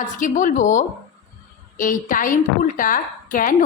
আজকে বলব, এই টাইম ফুলটা কেন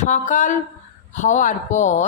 সকাল হওয়ার পর,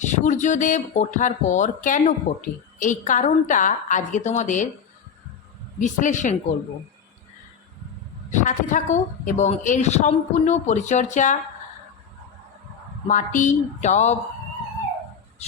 সূর্যদেব ওঠার পর কেন ফোটে? এই কারণটা আজকে তোমাদের বিশ্লেষণ করব। সাথে থাকো এবং এর সম্পূর্ণ পরিচর্যা, মাটি, টব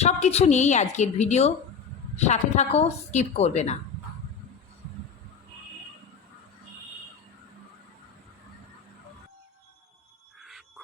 সব কিছু নিয়েই আজকের ভিডিও। সাথে থাকো, স্কিপ করবে না।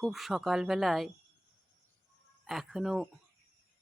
খুব সকালবেলায় এখনও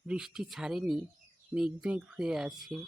বৃষ্টি ছাড়েনি, মেঘ মেঘ হয়ে আছে।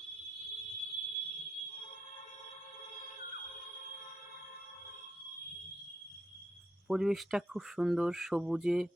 পরিবেশটা খুব সুন্দর, সবুজে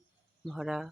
ভরা।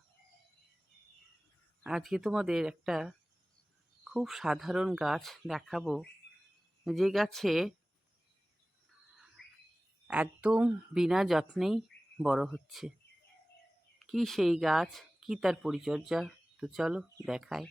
আজকে তোমাদের একটা খুব সাধারণ গাছ দেখাবো। যে গাছে একদম বিনা যত্নেই বড় হচ্ছে। কি সেই গাছ? কি তার পরিচর্যা? তো চলো দেখাই।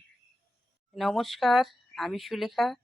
নমস্কার, আমি সুলেখা।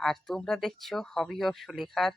আর তোমরা দেখছ হবি অফ সুলেখার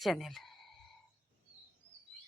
চ্যানেল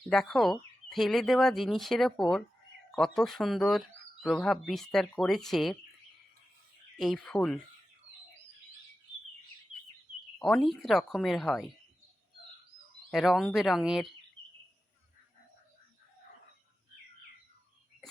দেখো, ফেলে দেওয়া জিনিসের ওপর কত সুন্দর প্রভাব বিস্তার করেছে এই ফুল। অনেক রকমের হয়। রং বেরঙের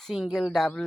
সিঙ্গেল, ডাবল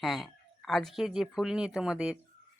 হ্যাঁ আজকে যে ফুল নিয়ে তোমাদের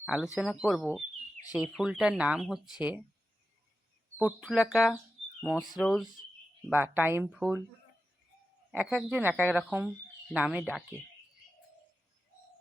আলোচনা করব, সেই ফুলটার নাম হচ্ছে পর্তুলাকা মসরোজ বা টাইম ফুল। এক একজন এক এক রকম নামে ডাকে।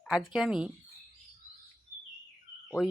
আজকে আমি ওই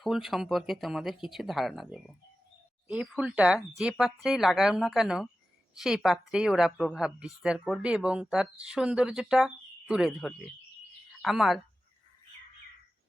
ফুল সম্পর্কে তোমাদের কিছু ধারণা দেব। এই ফুলটা যে পাত্রেই লাগাও না কেন সেই পাত্রেই ওরা প্রভাব বিস্তার করবে এবং তার সৌন্দর্যটা তুলে ধরবে। আমার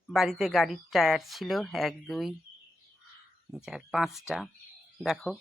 বাড়িতে গাড়ির টায়ার ছিল এক, দুই, চার, পাঁচটা। দেখো,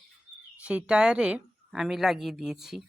সেই টায়ারে আমি লাগিয়ে দিয়েছি।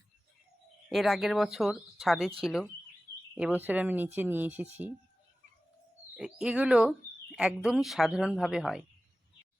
এর আগের বছর ছাদে ছিল, এবছর আমি নিচে নিয়ে এসেছি। এগুলো একদমই সাধারণভাবে হয়।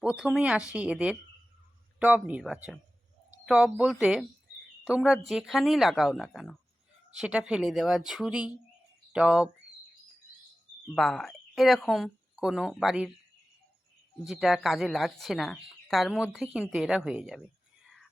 প্রথমেই আসি এদের টব নির্বাচন। টব বলতে তোমরা যেখানেই লাগাও না কেন, সেটা ফেলে দেওয়া ঝুড়ি, টব বা এরকম কোনো বাড়ির যেটা কাজে লাগছে না, তার মধ্যে কিন্তু এরা হয়ে যাবে।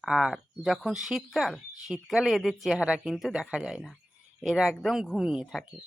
আর যখন শীতকাল, শীতকালে এদের চেহারা কিন্তু দেখা যায় না। এরা একদম ঘুমিয়ে থাকে।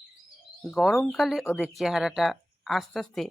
গরমকালে ওদের চেহারাটা আস্তে আস্তে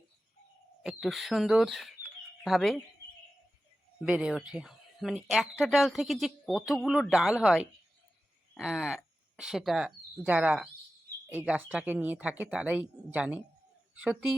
একটু সুন্দরভাবে বেড়ে ওঠে। মানে একটা ডাল থেকে যে কতগুলো ডাল হয় সেটা যারা এই গাছটাকে নিয়ে থাকে তারাই জানে। সত্যি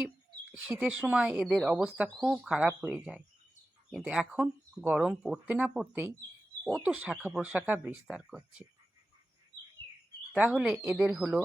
শীতের সময় এদের অবস্থা খুব খারাপ হয়ে যায়। কিন্তু এখন গরম পড়তে না পড়তেই কত শাখা প্রশাখা বিস্তার করছে। তাহলে এদের হলো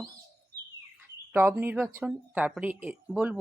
টব নির্বাচন, তারপরে বলব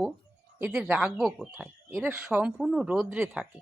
এদের রাখব কোথায়? এরা সম্পূর্ণ রোদ্রে থাকে।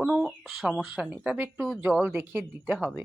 কোনো সমস্যা নেই। তবে একটু জল দেখে দিতে হবে।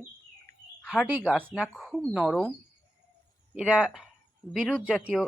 হার্ডি গাছ না, খুব নরম। এরা বিরুৎ জাতীয়।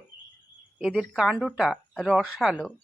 এদের কাণ্ডটা রসালো।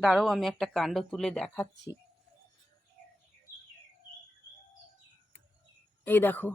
দাঁড়াও, আমি একটা কাণ্ড তুলে দেখাচ্ছি। এই দেখো,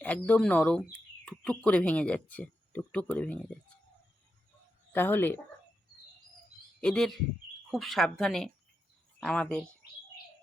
একদম নরম। টুকটুক করে ভেঙে যাচ্ছে, টুকটুক করে ভেঙে যাচ্ছে। তাহলে এদের খুব সাবধানে আমাদের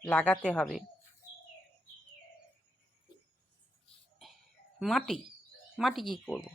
লাগাতে হবে। মাটি মাটি কি করব?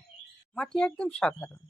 মাটি একদম সাধারণ।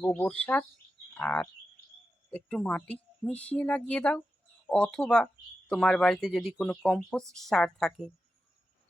গোবর সার আর একটু মাটি মিশিয়ে লাগিয়ে দাও। অথবা তোমার বাড়িতে যদি কোনো কম্পোস্ট সার থাকে,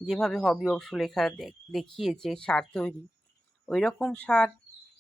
যেভাবে হবি অব সুলেখা দে- দেখিয়েছে সার তৈরি ওই রকম সার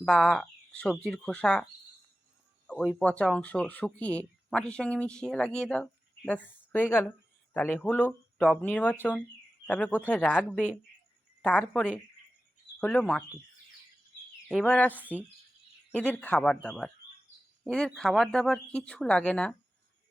বা সবজির খোসা, ওই পচা অংশ শুকিয়ে মাটির সঙ্গে মিশিয়ে লাগিয়ে দাও। ব্যাস, হয়ে গেল। তাহলে হলো টব নির্বাচন, তারপরে কোথায় রাখবে, তারপরে হলো মাটি। এবার আসছি এদের খাবার দাবার এদের খাবার দাবার কিছু লাগে না,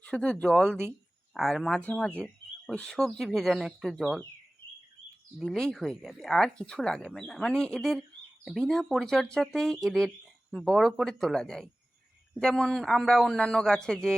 শুধু জল দিই আর মাঝে মাঝে ওই সবজি ভেজানো একটু জল দিলেই হয়ে যাবে, আর কিছু লাগবে না। মানে এদের বিনা পরিচর্যাতেই এদের বড় করে তোলা যায়। যেমন আমরা অন্যান্য গাছে যে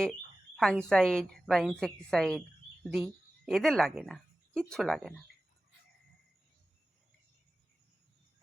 ফাঙ্গিসাইড বা ইনসেকটিসাইড দিই, এদের লাগে না, কিচ্ছু লাগে না।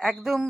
একদম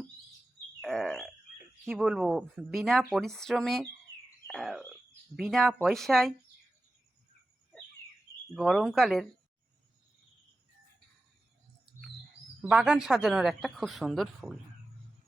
কি বলব, বিনা পরিশ্রমে বিনা পয়সায় গরমকালের বাগান সাজানোর একটা খুব সুন্দর ফুল।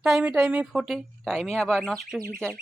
টাইমে টাইমে ফোটে, টাইমে আবার নষ্ট হয়ে যায়।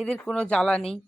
এদের কোনো জ্বালা নেই।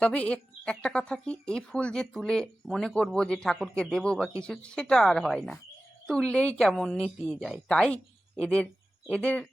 তবে এক- একটা কথা কি, এই ফুল যে তুলে মনে করব যে ঠাকুরকে দেব বা কিছু, সেটা আর হয় না। তুললেই কেমন নিতিয়ে যায়। তাই এদের এদের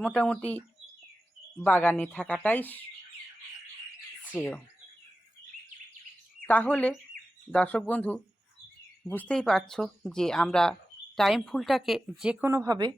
মোটামুটি বাগানে থাকাটাই শ্রেয়। তাহলে দর্শক বন্ধু, বুঝতেই পারছ যে আমরা টাইম ফুলটাকে যে কোনোভাবে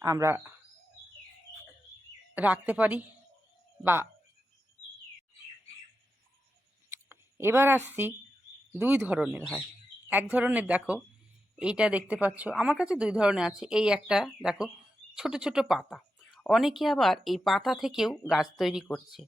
আমরা রাখতে পারি। বা এবার আসছি দুই ধরনের হয়। এক ধরনের দেখো, এইটা দেখতে পাচ্ছ, আমার কাছে দুই ধরনের আছে, এই একটা দেখো, ছোট ছোট পাতা। অনেকে আবার এই পাতা থেকেও গাছ তৈরি করছে।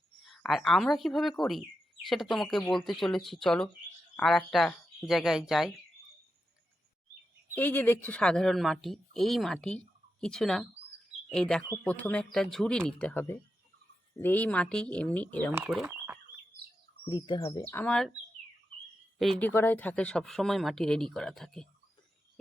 আর আমরা কীভাবে করি, সেটা তোমাকে বলতে চলেছি, চলো আর একটা জায়গায় যাই। এই যে দেখছ সাধারণ মাটি, এই মাটি কিছু না, এই দেখো, প্রথমে একটা ঝুড়ি নিতে হবে। এই মাটি এমনি এরম করে দিতে হবে। আমার রেডি করাই থাকে সব সময় মাটি রেডি করা থাকে।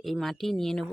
এই মাটি নিয়ে নেব।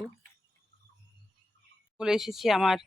চলে এসেছি আমার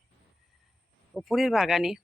ওপরের বাগানে।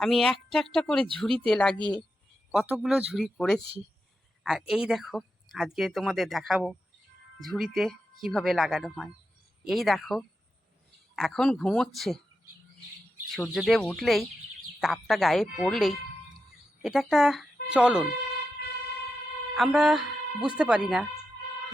আমি একটা একটা করে ঝুড়িতে লাগিয়ে কতগুলো ঝুড়ি করেছি। আর এই দেখো, আজকে তোমাদের দেখাবো ঝুড়িতে কীভাবে লাগানো হয়। এই দেখো, এখন ঘুমোচ্ছে। সূর্যদেব উঠলেই তাপটা গায়ে পড়লেই এটা একটা চলন। আমরা বুঝতে পারি না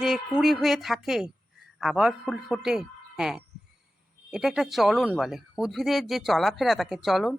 যে কুঁড়ি হয়ে থাকে, আবার ফুল ফোটে। হ্যাঁ এটা একটা চলন বলে। উদ্ভিদের যে চলাফেরা তাকে চলন,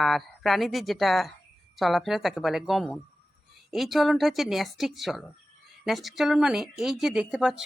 আর প্রাণীদের যেটা চলাফেরা তাকে বলে গমন। এই চলনটা হচ্ছে ন্যাস্টিক চলন। ন্যাস্টিক চলন মানে এই যে দেখতে পাচ্ছ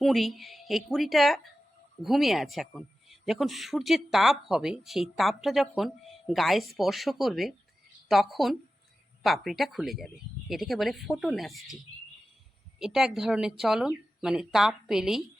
কুঁড়ি, এই কুঁড়িটা ঘুমিয়ে আছে এখন। যখন সূর্যের তাপ হবে, সেই তাপটা যখন গায়ে স্পর্শ করবে, তখন পাপড়িটা খুলে যাবে। এটাকে বলে ফোটোন্যাস্টি। এটা এক ধরনের চলন মানে তাপ পেলেই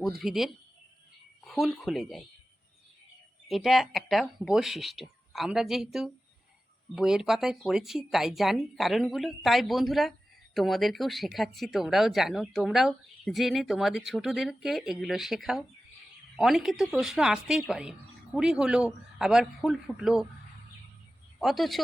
উদ্ভিদের ফুল খুলে যায়। এটা একটা বৈশিষ্ট্য। আমরা যেহেতু বইয়ের পাতায় পড়েছি, তাই জানি কারণগুলো। তাই বন্ধুরা, তোমাদেরকেও শেখাচ্ছি, তোমরাও জানো, তোমরাও জেনে তোমাদের ছোটদেরকে এগুলো শেখাও। অনেকে তো প্রশ্ন আসতেই পারে কুড়ি হলো, আবার ফুল ফুটলো, অথচ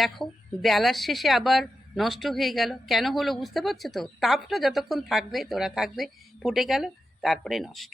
দেখো বেলার শেষে আবার নষ্ট হয়ে গেল, কেন হলো বুঝতে পারছ তো? তাপটা যতক্ষণ থাকবে, তোরা থাকবে, ফুটে গেল, তারপরে নষ্ট,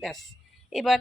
ব্যাস। এবার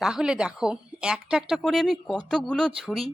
তাহলে দেখো, একটা একটা করে আমি কতগুলো ঝুড়ি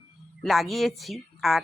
লাগিয়েছি, আর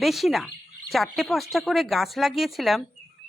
বেশি না, চারটে পাঁচটা করে গাছ লাগিয়েছিলাম,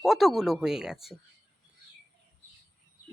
কতগুলো হয়ে গেছে?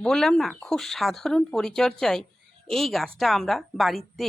বললাম না, খুব সাধারণ পরিচর্যায় এই গাছটা আমরা বাড়িতে,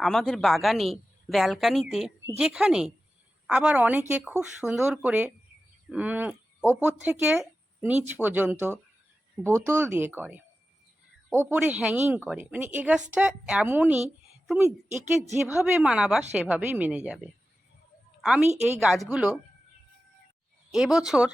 আমাদের বাগানে, ব্যালকানিতে, যেখানে আবার অনেকে খুব সুন্দর করে ওপর থেকে নিচ পর্যন্ত বোতল দিয়ে করে, ওপরে হ্যাঙ্গিং করে। মানে এ গাছটা এমনই, তুমি একে যেভাবে মানাবা সেভাবেই মেনে যাবে। আমি এই গাছগুলো এবছর,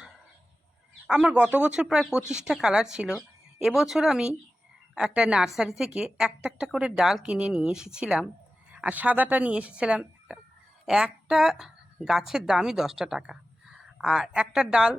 আমার গত বছর প্রায় পঁচিশটা কালার ছিল। এবছর আমি একটা নার্সারি থেকে একটা একটা করে ডাল কিনে নিয়ে এসেছিলাম আর সাদাটা নিয়ে এসেছিলাম একটা গাছের দামই দশটা টাকা আর একটা ডাল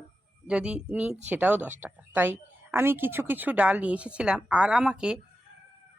যদি নিই সেটাও দশ টাকা। তাই আমি কিছু কিছু ডাল নিয়ে এসেছিলাম আর আমাকে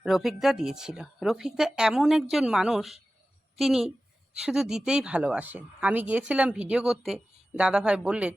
রফিকদা দিয়েছিল। রফিকদা এমন একজন মানুষ, তিনি শুধু দিতেই ভালোবাসেন। আমি গিয়েছিলাম ভিডিও করতে, দাদাভাই বললেন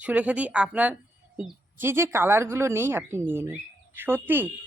সুলেখাদি আপনার যে যে কালারগুলো নেই আপনি নিয়ে নিন। সত্যি,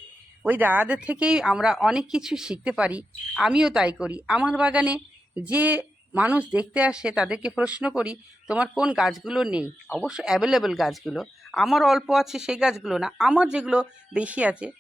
ওই দাদাদের থেকেই আমরা অনেক কিছু শিখতে পারি, আমিও তাই করি। আমার বাগানে যে মানুষ দেখতে আসে তাদেরকে প্রশ্ন করি, তোমার কোন গাছগুলো নেই? অবশ্য অ্যাভেলেবেল গাছগুলো। আমার অল্প আছে সেই গাছগুলো না, আমার যেগুলো বেশি আছে,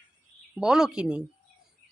বলো কি নেই?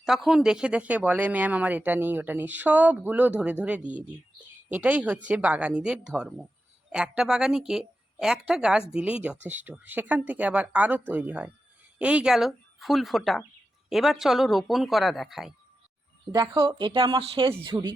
তখন দেখে দেখে বলে ম্যাম আমার এটা নেই, ওটা নেই। সবগুলো ধরে ধরে দিয়ে দিই। এটাই হচ্ছে বাগানিদের ধর্ম। একটা বাগানিকে একটা গাছ দিলেই যথেষ্ট, সেখান থেকে আবার আরও তৈরি হয়। এই গেল ফুল ফোটা। এবার চলো রোপণ করা দেখায় দেখো, এটা আমার শেষ ঝুড়ি।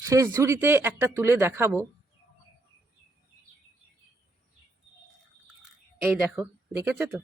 শেষ ঝুড়িতে একটা তুলে দেখাবো। এই দেখো, দেখেছ তো?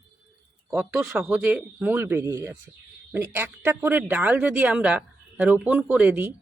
কত সহজে মূল বেরিয়ে গেছে। মানে একটা করে ডাল যদি আমরা রোপণ করে দিই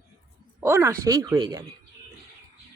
অনাসেই হয়ে যাবে।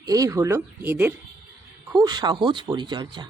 এই হলো এদের খুব সহজ পরিচর্যা।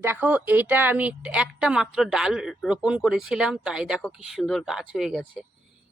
দেখো, এইটা আমি একটা- মাত্র ডাল রোপণ করেছিলাম, তাই দেখো কি সুন্দর গাছ হয়ে গেছে।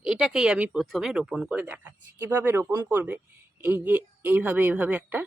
এটাকেই আমি প্রথমে রোপণ করে দেখাচ্ছি। কীভাবে রোপণ করবে? এই যে, এইভাবে এইভাবে একটা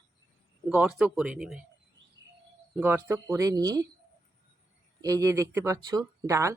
গর্ত করে নেবে। গর্ত করে নিয়ে এই যে দেখতে পাচ্ছ ডাল,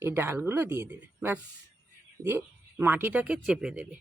এই ডালগুলো দিয়ে দেবে। ব্যাস, দিয়ে মাটিটাকে চেপে দেবে।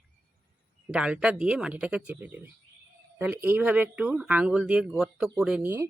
ডালটা দিয়ে মাটিটাকে চেপে দেবে। তাহলে এইভাবে একটু আঙুল দিয়ে গর্ত করে নিয়ে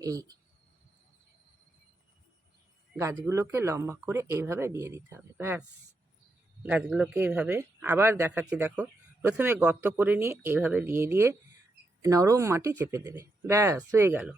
এই গাছগুলোকে লম্বা করে এইভাবে দিয়ে দিতে হবে, ব্যাস। গাছগুলোকে এইভাবে আবার দেখাচ্ছি, দেখো। প্রথমে গর্ত করে নিয়ে এইভাবে দিয়ে দিয়ে নরম মাটি চেপে দেবে, ব্যাস, হয়ে গেল।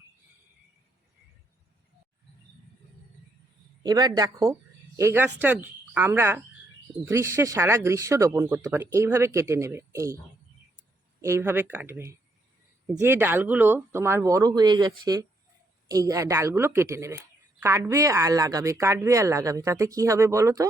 এবার দেখো, এই গাছটা আমরা গ্রীষ্মে সারা গ্রীষ্ম রোপণ করতে পারি, এইভাবে কেটে নেবে, এই, এইভাবে কাটবে। যে ডালগুলো তোমার বড় হয়ে গেছে, এই ডালগুলো কেটে নেবে। কাটবে আর লাগাবে, কাটবে আর লাগাবে। তাতে কি হবে বলো তো?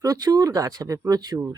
প্রচুর গাছ হবে, প্রচুর।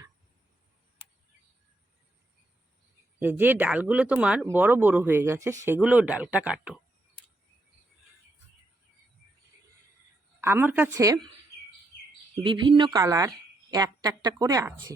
যে ডালগুলো তোমার বড় বড় হয়ে গেছে, সেগুলো ডালটা কাটো। আমার কাছে বিভিন্ন কালার একটা একটা করে আছে,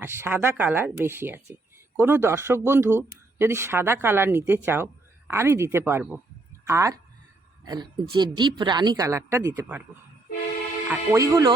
আর সাদা কালার বেশি আছে। কোনো দর্শক বন্ধু যদি সাদা কালার নিতে চাও, আমি দিতে পারব। আর যে ডিপ রানি কালারটা দিতে পারব। আর ওইগুলো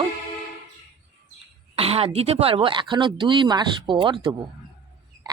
হ্যাঁ দিতে পারব এখনও দুই মাস পর দেবো।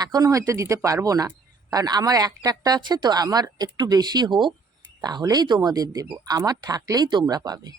এখন হয়তো দিতে পারব না, কারণ আমার একটা একটা আছে, তো আমার একটু বেশি হোক, তাহলেই তোমাদের দেব। আমার থাকলেই তোমরা পাবে।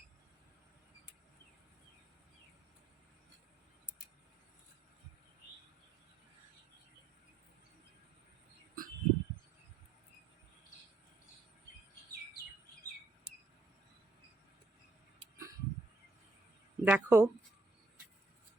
দেখো,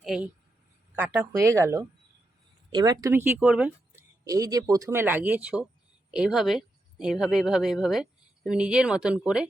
এই কাটা হয়ে গেল। এবার তুমি কি করবে? এই যে প্রথমে লাগিয়েছো, এইভাবে এইভাবে এইভাবে এইভাবে তুমি নিজের মতন করে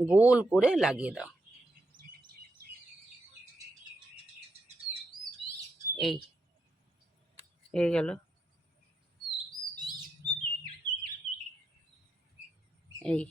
গোল করে লাগিয়ে দাও। এই, হয়ে গেল। এই,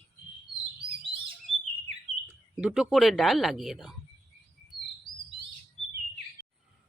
দুটো করে ডাল লাগিয়ে দাও।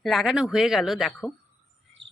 লাগানো হয়ে গেল, দেখো।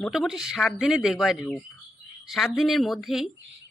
মোটামুটি সাত দিনে দেখবার রূপ। সাত দিনের মধ্যেই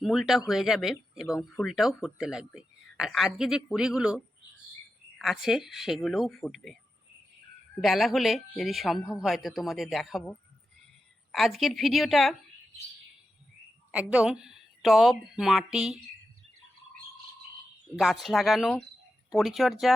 মূলটা হয়ে যাবে এবং ফুলটাও ফুটতে লাগবে। আর আজকে যে কুড়িগুলো আছে, সেগুলোও ফুটবে। বেলা হলে যদি সম্ভব হয় তো তোমাদের দেখাবো। আজকের ভিডিওটা একদম টব, মাটি, গাছ লাগানো, পরিচর্যা,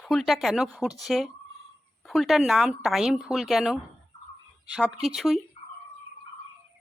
ফুলটা কেন ফুটছে ফুলটার নাম টাইম ফুল কেন? সব কিছুই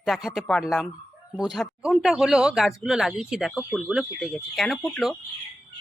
দেখাতে পারলাম বোঝা কোনটা হলো? গাছগুলো লাগিয়েছি, দেখো ফুলগুলো ফুটে গেছে। কেন ফুটলো?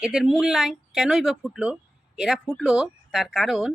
এদের মূল নাই, কেনই বা ফুটলো? এরা ফুটলো তার কারণ,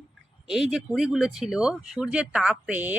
এই যে কুড়িগুলো ছিল, সূর্যের তাপ পেয়ে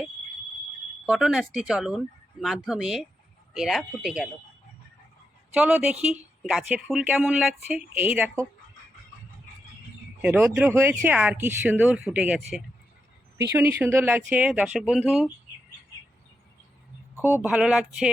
কটন চলন মাধ্যমে এরা ফুটে গেল। চলো দেখি গাছের ফুল কেমন লাগছে। এই দেখো রৌদ্র হয়েছে আর কি সুন্দর ফুটে গেছে। ভীষণই সুন্দর লাগছে। দর্শক বন্ধু, খুব ভালো লাগছে।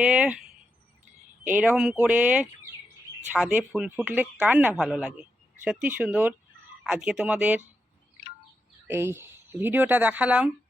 এইরকম করে ছাদে ফুল ফুটলে কার না ভালো লাগে? সত্যি সুন্দর। আজকে তোমাদের এই ভিডিওটা দেখালাম।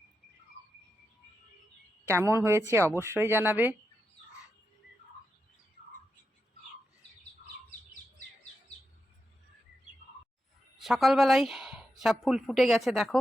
কেমন হয়েছে অবশ্যই জানাবে। সকালবেলায় সব ফুল ফুটে গেছে, দেখো।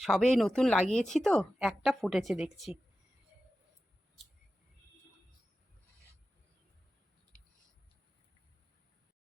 সবেই নতুন লাগিয়েছি তো, একটা ফুটেছে দেখছি।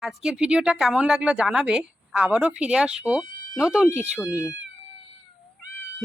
আজকের ভিডিওটা কেমন লাগল জানাবে, আবারও ফিরে আসব নতুন কিছু নিয়ে।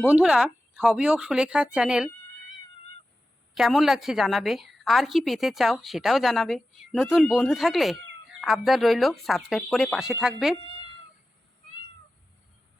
বন্ধুরা হবি ও সুলেখার চ্যানেল কেমন লাগছে জানাবে, আর কি পেতে চাও সেটাও জানাবে। নতুন বন্ধু থাকলে আবদার রইল, সাবস্ক্রাইব করে পাশে থাকবে।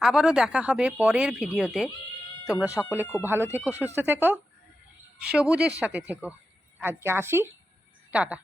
আবারও দেখা হবে পরের ভিডিওতে। তোমরা সকলে খুব ভালো থেকো, সুস্থ থেকো, সবুজের সাথে থেকো। আজকে আসি। টাটা।